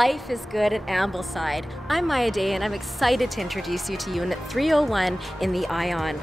Life is good at Ambleside. I'm Maya Day and I'm excited to introduce you to Unit 301 in the Ion.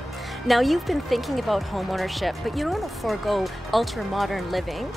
Now you've been thinking about homeownership, but you don't want to forego ultra modern living.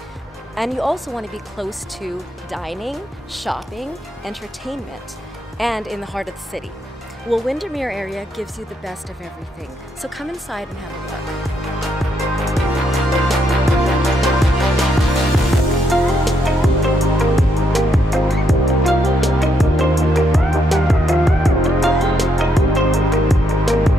And you also want to be close to dining, shopping, entertainment, and in the heart of the city. Well, Windermere area gives you the best of everything. So come inside and have a look.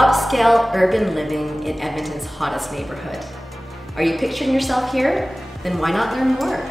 Upscale urban living in Edmonton's hottest neighborhood. Are you picturing yourself here? Then why not learn more?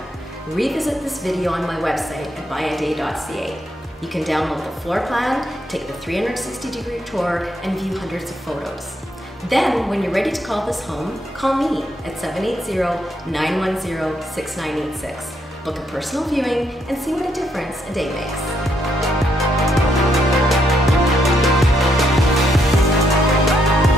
Revisit this video on my website at mayaday.ca. You can download the floor plan, take the 360 degree tour, and view hundreds of photos. Then, when you're ready to call this home, call me at 780-910-6986. Book a personal viewing and see what a difference a day makes.